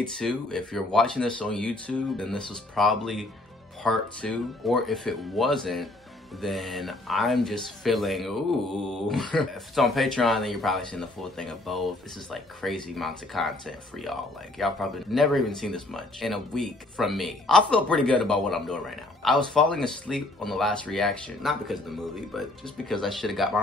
day two. If you're watching this on YouTube, then this was probably part two. Or if it wasn't, then I'm just feeling, ooh. if it's on Patreon, then you're probably seeing the full thing of both. This is like crazy amounts of content for y'all. Like y'all probably never even seen this much in a week from me. I feel pretty good about what I'm doing right now. I was falling asleep on the last reaction, not because of the movie, but just because I should have got my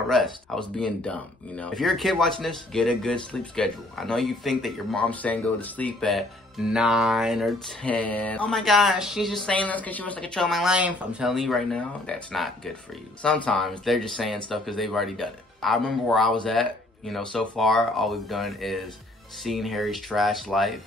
rest. I was being dumb, you know? If you're a kid watching this, get a good sleep schedule. I know you think that your mom's saying go to sleep at nine or 10. Oh my gosh, she's just saying this because she wants to control my life. I'm telling you right now, that's not good for you. Sometimes they're just saying stuff because they've already done it. I remember where I was at, you know, so far, all we've done is seen Harry's trash life.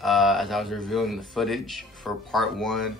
Uh, as I was reviewing the footage for part one,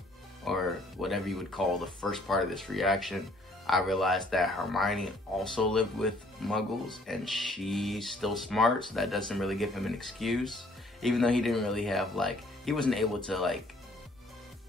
or whatever you would call the first part of this reaction, I realized that Hermione also lived with muggles and she's still smart, so that doesn't really give him an excuse. Even though he didn't really have like, he wasn't able to like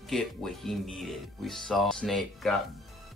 get what he needed. We saw Snape got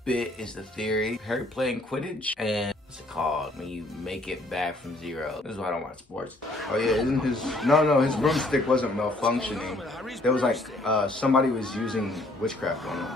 bit is the theory. Harry playing Quidditch and what's it called when you make it back from zero? This is why I don't watch sports. Oh yeah, isn't his, no, no, his broomstick wasn't malfunctioning. There was like, uh, somebody was using witchcraft on him.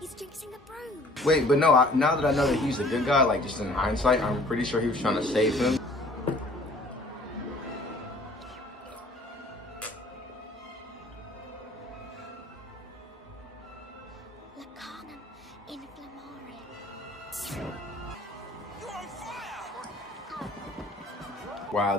He's jinxing the broom. Wait, but no, I, now that I know that he's a good guy, like just in hindsight, I'm pretty sure he was trying to save him.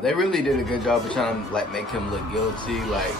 They really did a good job of trying to like make him look guilty, like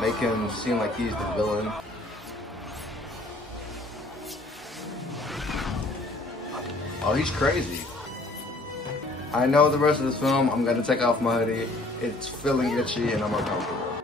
make him seem like he's the villain. Oh, he's crazy. I know the rest of this film, I'm gonna take off my hoodie. It's feeling itchy and I'm uncomfortable.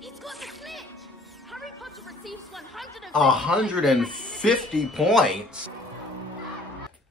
He's got the snitch. Harry Potter receives 150. 150 points?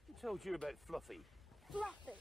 Who told you about Fluffy? Fluffy.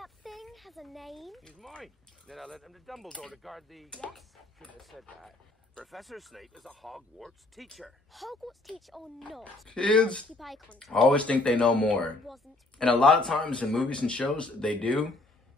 That thing has a name. He's mine. Then I lent him to Dumbledore to guard the. Yes. Shouldn't have said that. Professor Snape is a Hogwarts teacher. Hogwarts teacher or not. Kids Keep eye contact. always think they know more. Wasn't. And a lot of times in movies and shows, they do.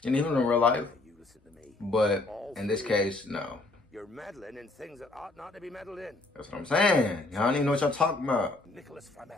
And even in real life. You listen to me. But in this case, no. You're meddling in things that ought not to be meddled in. That's what I'm saying. Y'all don't even know what y'all talking about. Nicholas Flamel.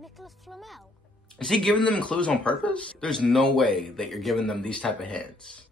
Nicholas Flamel. Is he giving them clues on purpose? There's no way that you're giving them these type of hints.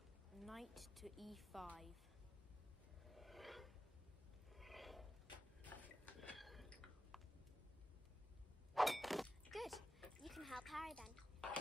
Knight to e5. Good. You can help Harry then.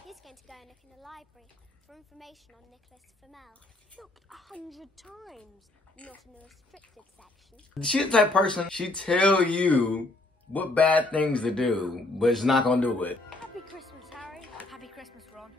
He's going to go and look in the library for information on Nicholas Flamel. Look, a hundred times. Not in the restricted section. She the type of person, she tell you what bad things to do, but it's not gonna do it. Happy Christmas, Harry. Happy Christmas, Ron.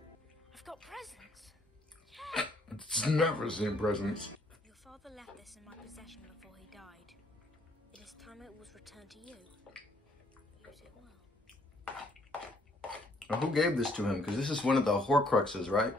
I've got presents. Yeah. It's never seen presents. Your father left this in my possession before he died. It is time it was returned to you. Use it well. Now, who gave this to him? Because this is one of the Horcruxes, right?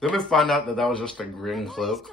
Let me find out that that was just a green clip.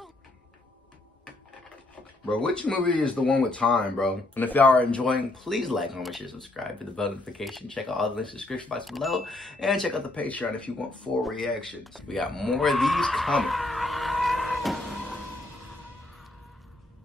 Bro, which movie is the one with time, bro? And if y'all are enjoying, please like, comment, share, subscribe, hit the bell notification, check out all the links in the description box below, and check out the Patreon if you want full reactions. We got more of these coming.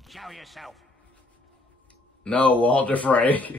Show yourself. No, Walter Frey.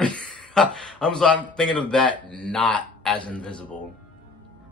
I'm sorry, I'm thinking of that not as invisible.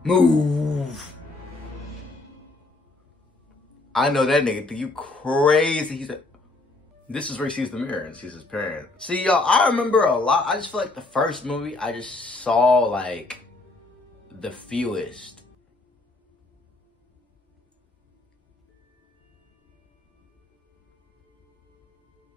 Move. I know that nigga think you crazy. He's a, this is where he sees the mirror and sees his parents. See, y'all, I remember a lot. I just feel like the first movie, I just saw like the fewest.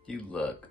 You look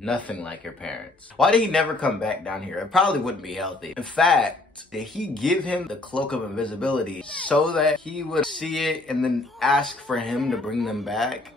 nothing like your parents. Why did he never come back down here? It probably wouldn't be healthy. In fact, did he give him the cloak of invisibility so that he would see it and then ask for him to bring them back?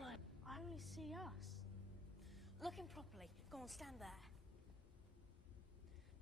I only see us. Looking properly. Go on, stand there.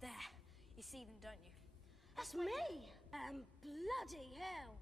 There. You see them, don't you? That's me. Um, bloody hell.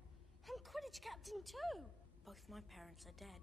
I'm Quidditch captain too. Both my parents are dead.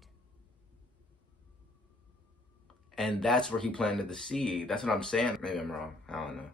And that's where he planted the seed. That's what I'm saying. Maybe I'm wrong. I don't know.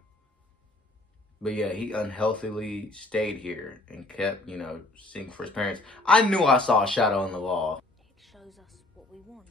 But yeah, he unhealthily stayed here and kept, you know, seeing for his parents. I knew I saw a shadow on the wall. It shows us what we want.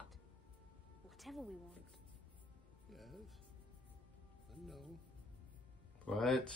Whatever we want. Yes. I know. What?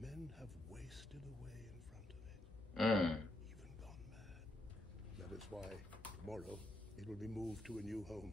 Men have wasted away in front of it, Mm. even gone mad. That is why tomorrow it will be moved to a new home.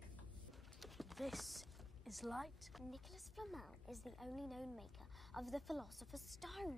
This is light. Nicholas Flamel is the only known maker of the Philosopher's Stone.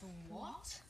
The what?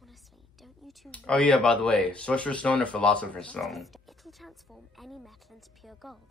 Honestly, don't you two Oh yeah, by the way, Sorcerer's Stone or Philosopher's Stone? It'll transform any metal into pure gold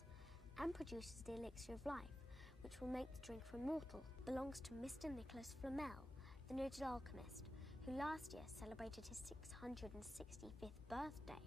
and produces the elixir of life, which will make the drinker immortal. Belongs to Mr. Nicholas Flamel, the noted alchemist, who last year celebrated his 665th birthday.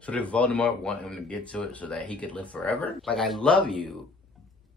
So did Voldemort want him to get to it so that he could live forever? Like, I love you,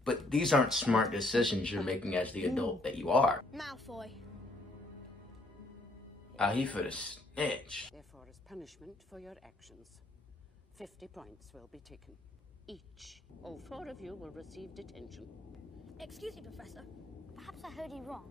but these aren't smart decisions you're making as the adult that you are. Malfoy. Ah, he for the snitch. Therefore, as punishment for your actions, 50 points will be taken. Each. All four of you will receive detention. Excuse me, Professor. Perhaps I heard you wrong.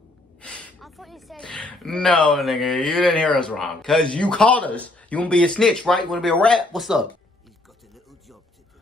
I thought you said No, nigga, you didn't hear us wrong. Cause you called us. You wanna be a snitch, right? You wanna be a rat? What's up? He's got a little job to do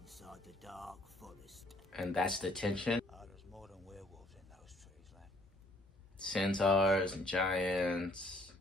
inside the dark forest. And that's detention. Oh, ah, there's more than werewolves in those trees, lad. Centaurs and giants,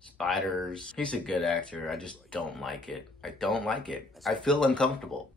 spiders. He's a good actor. I just don't like it. I don't like it. I feel uncomfortable.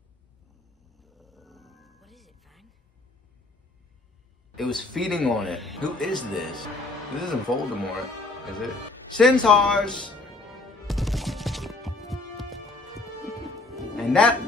It was feeding on it. Who is this? This isn't Voldemort, is it? Centaurs! And that,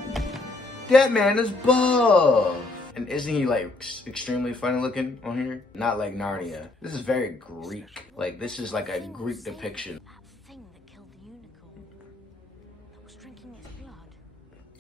that man is buff. And isn't he like extremely funny looking on here? Not like Narnia. This is very Greek. Like this is like a Greek depiction. That thing that killed the unicorn. That was drinking his blood.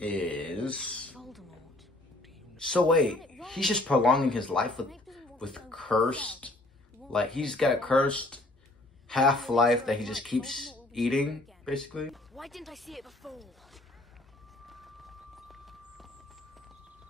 Is so wait, he's just prolonging his life with with cursed like he's got a cursed half life that he just keeps eating, basically. Why didn't I see it before?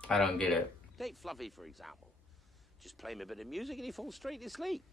I don't get it. Take Fluffy, for example. Just play him a bit of music and he falls straight asleep.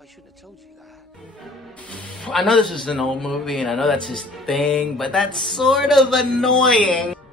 I shouldn't have told you that. I know this is an old movie and I know that's his thing, but that's sort of annoying.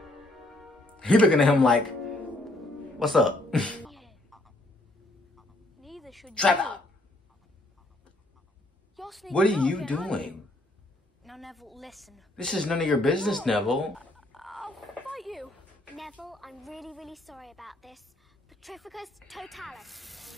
He looking at him like, what's up? neither should Trevor, you. What are you doing? Now, Neville, listen. This is none of your business, Neville. I'll fight you. Neville, I'm really, really sorry about this. Petrificus totalus.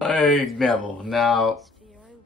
Hey, Neville, now,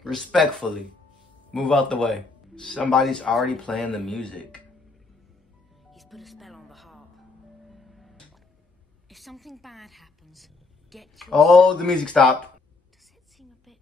respectfully, move out the way. Somebody's already playing the music. Put a spell on the harp. If something bad happens, get your. Oh, the music stopped. Does it seem a bit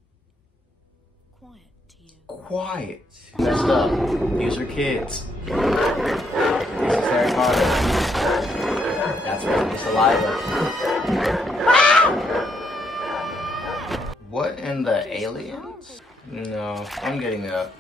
quiet to you? Quiet. Messed up. These are kids. This is Harry Potter. That's right, the saliva. What in the aliens? No, I'm getting up.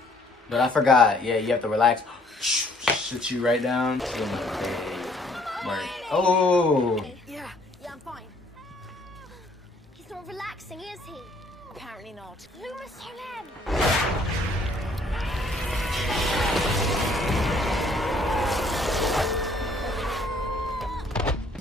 But I forgot. Yeah, you have to relax. Sit you right down. Right. Oh. Yeah, yeah, I'm fine. He's not relaxing, is he? Apparently not. Lumos Him!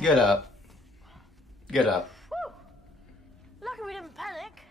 Get up. Get up. Lucky we didn't panic.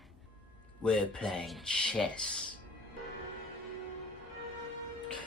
We're playing chess.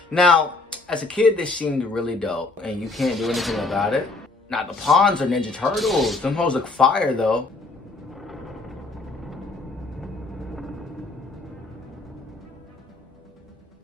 Now, as a kid, this seemed really dope, and you can't do anything about it. Now, the pawns are Ninja Turtles. Them hoes look fire, though.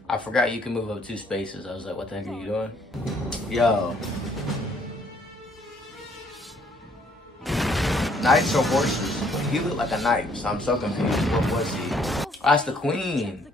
I forgot you can move up two spaces. I was like, what the heck are you doing? Yo. Knights or horses? He looked like a knight, so I'm so confused. What was he? Oh, that's the queen.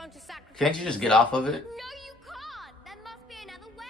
He's going to sacrifice. Can't you just get off of it? No, you can't. There must be another way.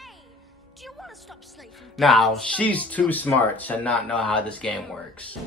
Do you want to stop sleeping? Now, she's too smart to not know how this game works.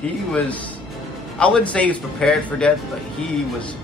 He was I wouldn't say he was prepared for death, but he was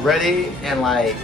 ready and like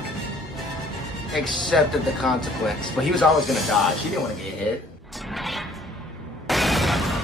accepted the consequence. But he was always gonna die. He didn't want to get hit.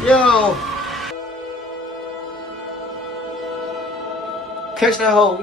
Yo. Catch that whole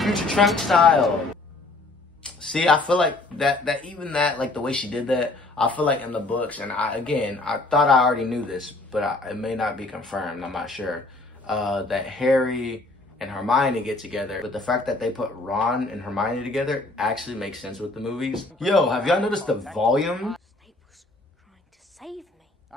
future trunk style. See, I feel like that that even that like the way she did that, I feel like in the books, and I again I thought I already knew this, but I, it may not be confirmed. I'm not sure. Uh, that Harry and Hermione get together, but the fact that they put Ron and Hermione together actually makes sense with the movies. Yo, have y'all noticed the volume? Snape was trying to save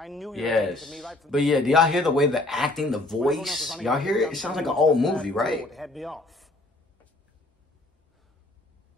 me. I knew you Yes. But yeah, do y'all hear the way the acting, the voice? Y'all hear it? It sounds like an old movie, right? Head me off.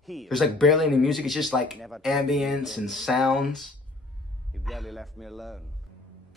Here, There's like barely any music. It's just like ambience and sounds. you barely left me alone.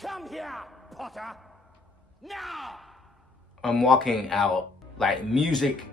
Come here, Potter. Now. I'm walking out, like music,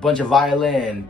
bunch of violin,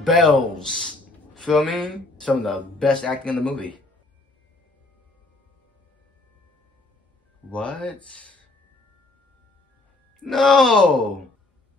bells. Feel me? Some of the best acting in the movie. What? No!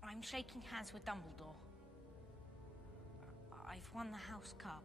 I'm shaking hands with Dumbledore. I've won the House Cup.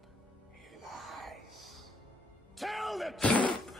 Tell the truth.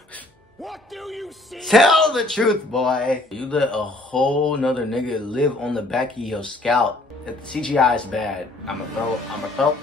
what do you see? Tell the truth, boy. You let a whole nother nigga live on the back of your scalp. If the CGI is bad, I'ma throw, I'ma throw.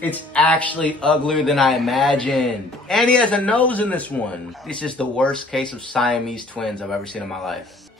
It's actually uglier than I imagined. And he has a nose in this one. This is the worst case of Siamese twins I've ever seen in my life.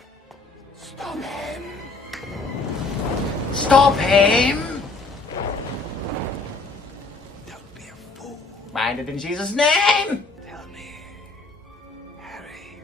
Stop him. Stop him! Don't be a fool. Bind it in Jesus' name! Tell me, Harry,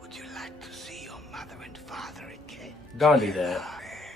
would you like to see your mother and father again? Don't do that.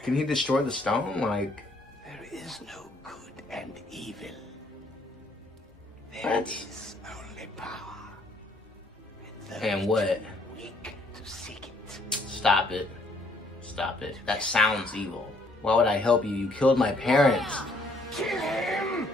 Can he destroy the stone? Like, Only power. And, And what? Weak to seek it. Stop it. Stop it. That sounds evil. Why would I help you? You killed my parents. Kill him.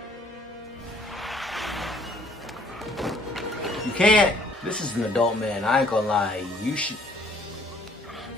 You can't. This is an adult man. I ain't gonna lie. You should.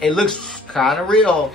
It looks kind of real.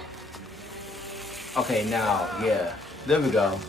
Okay, now, yeah. There we go.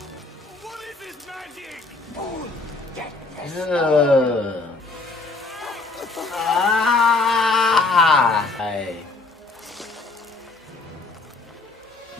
Ah! Hey.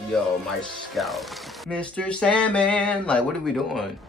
Yo, my scalp. Mr. Sandman, like, what are we doing?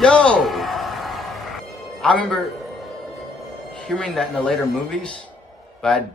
Yo! I remember hearing that in the later movies, but I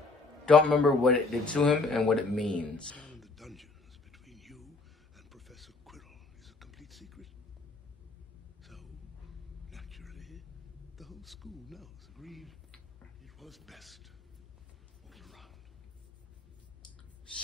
don't remember what it did to him and what it means. And the dungeons between you and Professor Quirrell is a complete secret. So, naturally, the whole school knows, agreed it was best all around.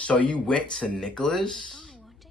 So you went to Nicholas? Die.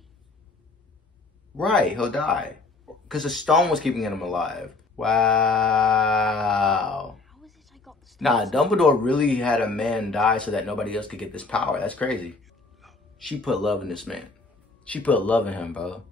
Right, he'll die. Because the stone was keeping him alive. Wow. How is it I got the stone? Nah, Dumbledore really had a man die so that nobody else could get this power. That's crazy. She put love in this man. She put love in him, bro.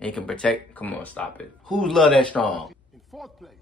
And he can protect. Come on, stop it. Who's love that strong? In fourth place,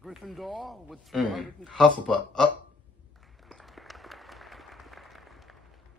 Gryffindor with Mm. 300. Hufflepuff. Up. Third place,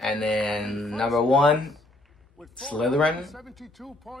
And then number one, Slytherin?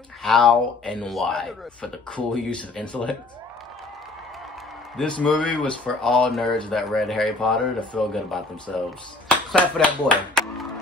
how and why for the cool use of intellect. This movie was for all nerds that read Harry Potter to feel good about themselves. Clap for that boy.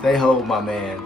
They hold my man.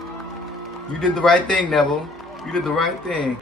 You did the right thing, Neville. You did the right thing.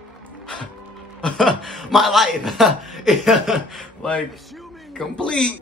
my life. like, complete.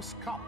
The House Cup.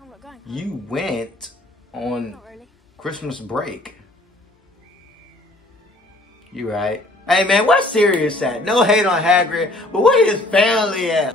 I'm not going. You went on really. Christmas break. You right. Hey man, where's Sirius at? No hate on Hagrid, but where his family at?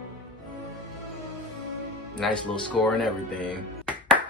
Nice little score and everything.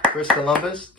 Chris Columbus.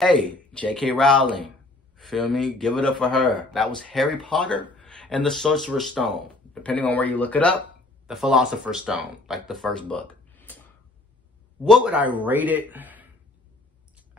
Hey, J.K. Rowling. Feel me? Give it up for her. That was Harry Potter and the Sorcerer's Stone. Depending on where you look it up, the Philosopher's Stone, like the first book. What would I rate it?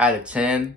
out of 10.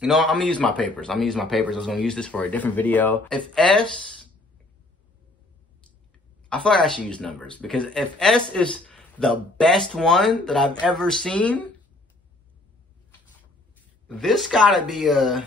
You know, I'm gonna use my papers. I'm gonna use my papers. I was gonna use this for a different video. If S, I feel like I should use numbers because if S is the best one that I've ever seen, this gotta be a,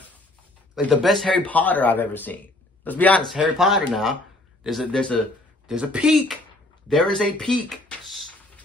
like the best Harry Potter I've ever seen. Let's be honest, Harry Potter now, there's a, there's a, there's a peak. There is a peak.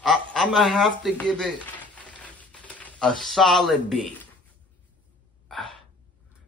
I, I'm gonna have to give it a solid B.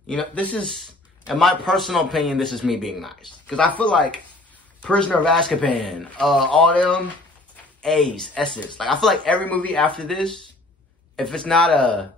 You know, this is, in my personal opinion, this is me being nice. Because I feel like Prisoner of Azkaban, uh, all them A's, S's. Like, I feel like every movie after this, if it's not a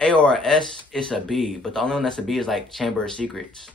A or a S, it's a B. But the only one that's a B is like Chamber of Secrets.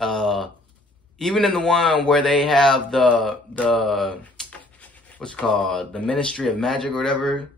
Uh, even in the one where they have the, the, what's called, the Ministry of Magic or whatever,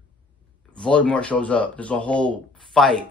Voldemort shows up. There's a whole fight.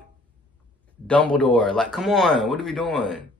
Dumbledore, like, come on, what are we doing?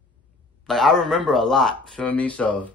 Like, I remember a lot, feel me? So,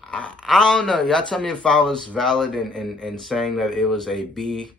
I, I don't know. Y'all tell me if I was valid in, in, in saying that it was a B.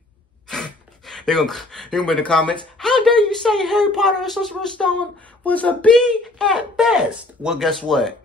they're gonna, they're gonna be in the comments, how dare you say Harry Potter and Sorcerer's Stone was a B at best? Well, guess what?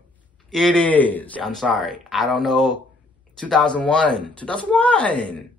It is. I'm sorry. I don't know. 2001. 2001.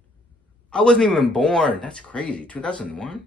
I wasn't even born. That's crazy. 2001?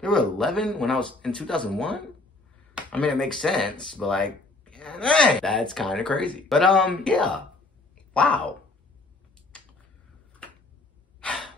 They were 11 when I was in 2001? I mean, it makes sense, but like, yeah, that's kind of crazy. But um, yeah. Wow.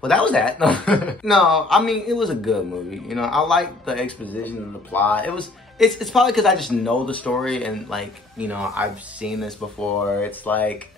Well, that was that. no, I mean, it was a good movie. You know, I like the exposition and the plot. It was, it's, it's probably because I just know the story and like, you know, I've seen this before. It's like,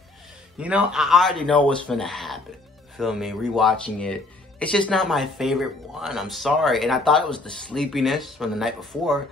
you know, I already know what's gonna happen. Feel me? Rewatching it. It's just not my favorite one. I'm sorry. And I thought it was the sleepiness from the night before,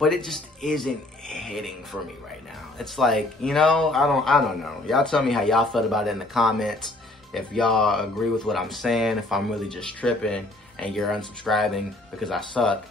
but it just isn't hitting for me right now. It's like, you know, I don't I don't know. Y'all tell me how y'all felt about it in the comments. If y'all agree with what I'm saying, if I'm really just tripping and you're unsubscribing because I suck.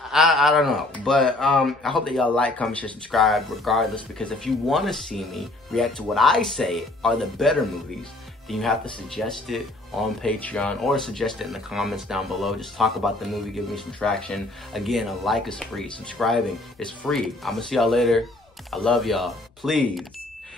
I, I don't know. But um, I hope that y'all like, comment, share, subscribe regardless because if you want to see me react to what I say are the better movies, then you have to suggest it on Patreon or suggest it in the comments down below. Just talk about the movie, give me some traction. Again, a like is free, subscribing is free. I'm gonna see y'all later. I love y'all. Please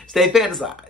stay fantasized.